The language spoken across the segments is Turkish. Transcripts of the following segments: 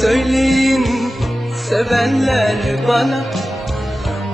söyleyin sevenler bana.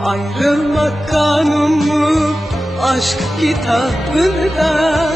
Ayrılmak kanun mu aşk kitabında.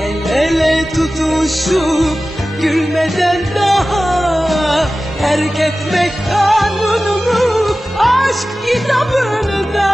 El ele tutuşup gülmeden daha. Terk etmek kanunu mu aşk kitabında.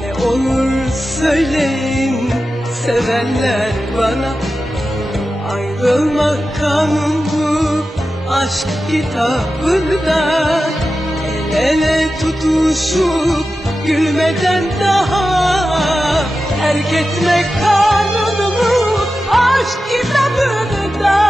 Ne olur söyleyin sevenler bana. Ayrılmak kanun mu aşk kitabında. El ele tutuşup gülmeden daha Terk etmek kanunu mu aşk kitabında.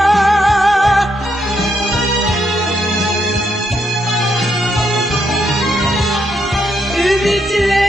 Ümitlerim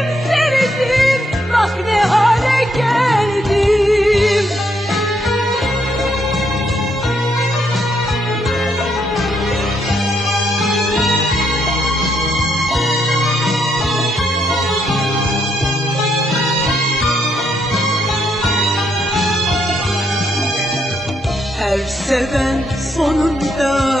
Her seven sonunda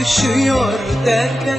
düşüyor derde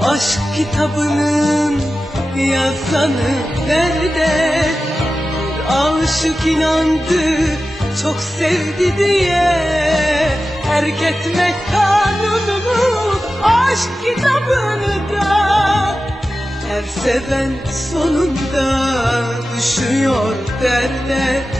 Bu aşk kitabının yazanı nerede? Bir aşık inandı çok sevdi diye. Terk etmek kanunu aşk kitabını da. Her seven sonunda düşüyor derler Bu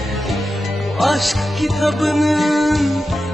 aşk kitabının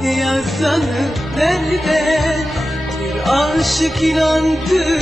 yazanı nerede? Bir aşık inandı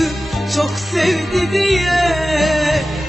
çok sevdi diye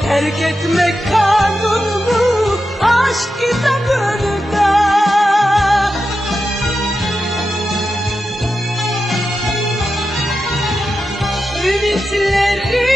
Terk etmek kanun mu aşk kitabını da Ümitlerim